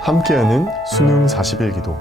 함께하는 수능 40일 기도.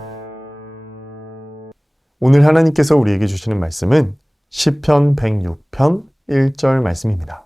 오늘 하나님께서 우리에게 주시는 말씀은 시편 106편 1절 말씀입니다.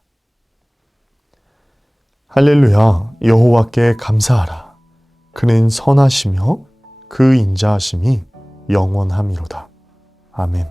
할렐루야 여호와께 감사하라 그는 선하시며 그 인자하심이 영원함이로다. 아멘.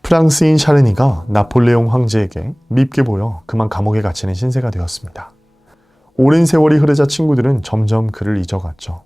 프랑스인 샤르니가 나폴레옹 황제에게 밉게 보여 그만 감옥에 갇히는 신세가 되었습니다. 오랜 세월이 흐르자 친구들은 점점 그를 잊어갔죠.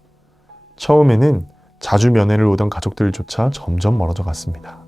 처음에는 자주 면회를 오던 가족들조차 점점 멀어져 갔습니다.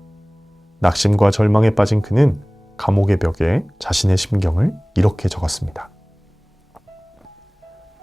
낙심과 절망에 빠진 그는 감옥의 벽에 자신의 심경을 이렇게 적었습니다.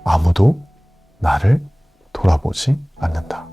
아무도 나를 돌아보지 않는다.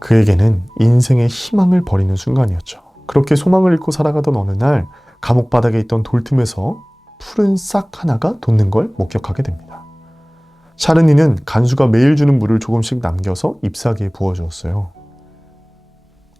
그에게는 인생의 희망을 버리는 순간이었죠. 그렇게 소망을 잃고 살아가던 어느 날 감옥 바닥에 있던 돌틈에서 푸른 싹 하나가 돋는 걸 목격하게 됩니다. 샤르니는 간수가 매일 주는 물을 조금씩 남겨서 잎사귀에 부어주었어요.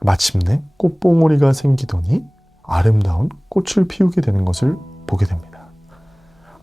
마침내 꽃봉오리가 생기더니 아름다운 꽃을 피우게 되는 것을 보게 됩니다.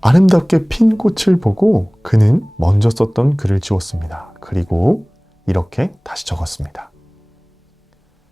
아름답게 핀 꽃을 보고 그는 먼저 썼던 글을 지웠습니다. 그리고 이렇게 다시 적었습니다.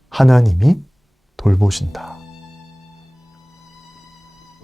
하나님이 돌보신다.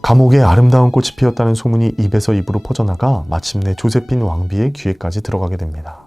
감옥에 아름다운 꽃이 피었다는 소문이 입에서 입으로 퍼져나가 마침내 조세핀 왕비의 귀에까지 들어가게 됩니다.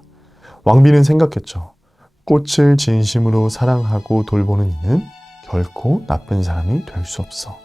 왕비는 생각했죠. 꽃을 진심으로 사랑하고 돌보는 이는 결코 나쁜 사람이 될 수 없어.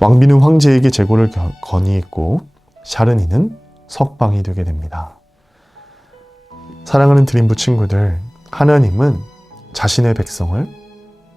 왕비는 황제에게 재고를 겨- 건의했고 샤르니는 석방이 되게 됩니다. 사랑하는 드림부 친구들, 하나님은 자신의 백성을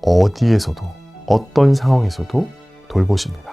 어디에서도 어떤 상황에서도 돌보십니다.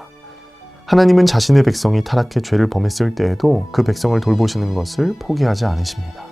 하나님은 자신의 백성이 타락해 죄를 범했을 때에도 그 백성을 돌보시는 것을 포기하지 않으십니다.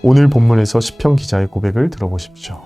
오늘 본문에서 시편 기자의 고백을 들어보십시오.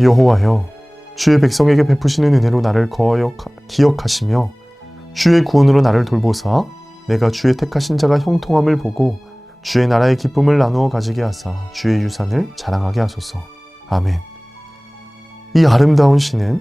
여호와여, 주의 백성에게 베푸시는 은혜로 나를 기억하시며 주의 구원으로 나를 돌보사 내가 주의 택하신 자가 형통함을 보고 주의 나라의 기쁨을 나누어 가지게 하사 주의 유산을 자랑하게 하소서. 아멘. 이 아름다운 시는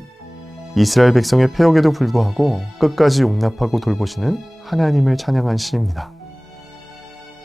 이스라엘 백성의 폐역에도 불구하고 끝까지 용납하고 돌보시는 하나님을 찬양한 시입니다.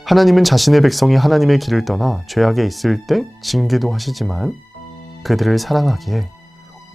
하나님은 자신의 백성이 하나님의 길을 떠나 죄악에 있을 때 징계도 하시지만 그들을 사랑하기에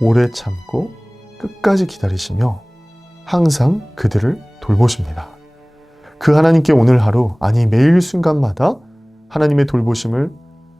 오래 참고 끝까지 기다리시며 항상 그들을 돌보십니다. 그 하나님께 오늘 하루, 아니 매일 순간마다 하나님의 돌보심을,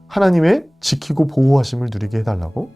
하나님의 지키고 보호하심을 누리게 해달라고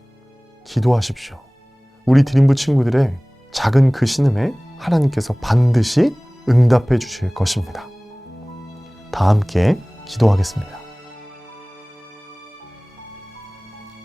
기도하십시오. 우리 드림부 친구들의 작은 그 신음에 하나님께서 반드시 응답해 주실 것입니다. 다 함께 기도하겠습니다.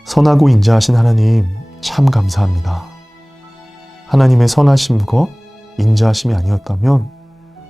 선하고 인자하신 하나님, 참 감사합니다. 하나님의 선하심과 인자하심이 아니었다면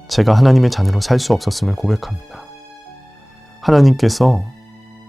제가 하나님의 자녀로 살 수 없었음을 고백합니다. 하나님께서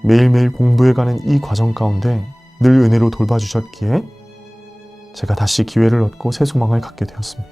매일매일 공부해가는 이 과정 가운데 늘 은혜로 돌봐주셨기에 제가 다시 기회를 얻고 새 소망을 갖게 되었습니다.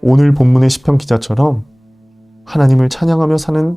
오늘 본문의 시편 기자처럼 하나님을 찬양하며 사는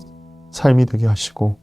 삶이 되게 하시고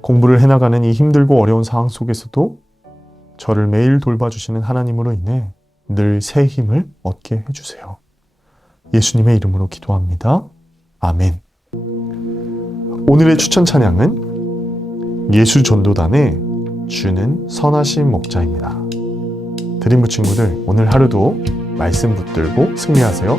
공부를 해나가는 이 힘들고 어려운 상황 속에서도 저를 매일 돌봐주시는 하나님으로 인해 늘 새 힘을 얻게 해주세요. 예수님의 이름으로 기도합니다. 아멘. 오늘의 추천 찬양은 예수 전도단의 주는 선하신 목자입니다. 드림부 친구들 오늘 하루도 말씀 붙들고 승리하세요.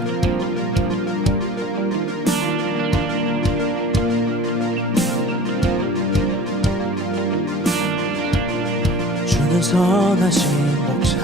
선하신 목자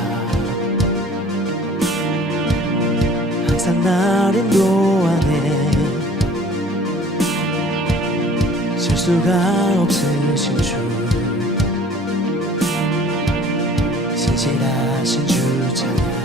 신실하신 주 찬양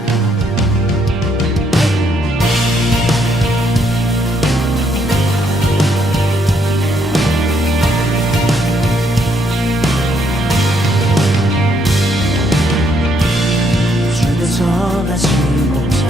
선하신 목자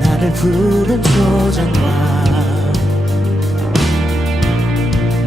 나를 푸른 초장과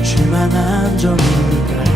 쉴만한 저물가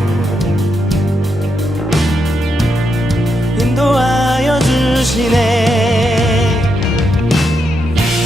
인도하여 주시네.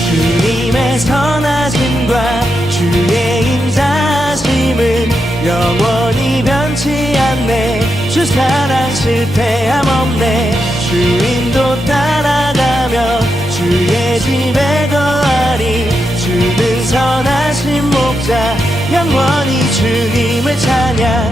주님의 선하심과 주의 인자심은 영원히 변치 않네. 주 사랑 실패함 없네. 주 인도 따라가며 주의 집에 거하리. 주는 선하신 목자 영원히 주님을 찬양.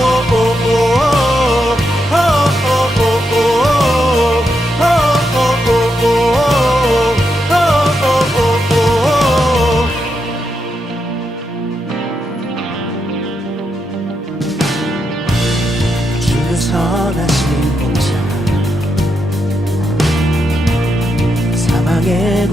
오오오오오.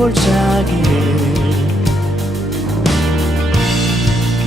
골짜기를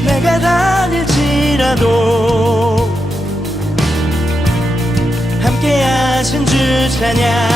내가 다닐지라도 함께 하신 주자냐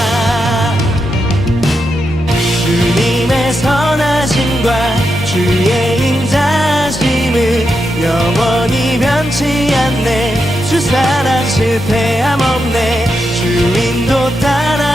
주님의 선하심과 주의 인자심을 영원히 변치 않네. 주 사랑 실패함 없네. 주인도 따라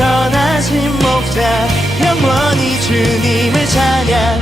전하신 목자 영원히 주님을 찬양.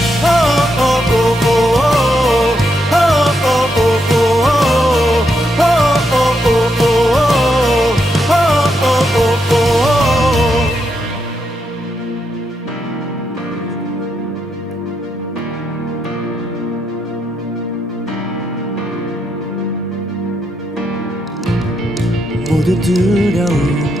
모든 두려움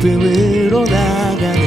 기쁨으로 나가네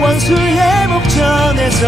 원수의 목전에서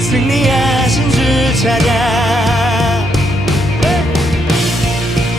승리하신 주 찬양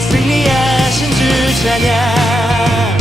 승리하신 주 찬양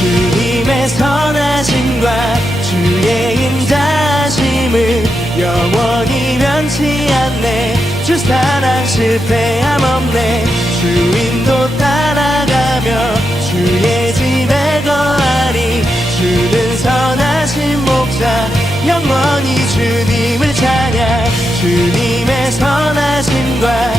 주님의 선하심과 주의 인자 심을 영원히 변치 않네. 주 사랑 실패함 없네. 주인도 따라가며 주의 집에 거하리. 주는 선하신 목자 영원히 주님을 찬양. 주님의 선하심과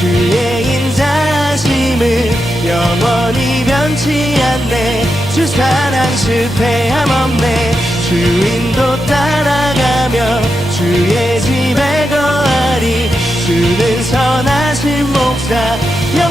주의 인자심을 영원히 변치 않네. 주 사랑 실패함 없네. 주인도 따라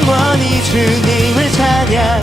영원히 주님을 찬양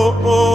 oh, oh.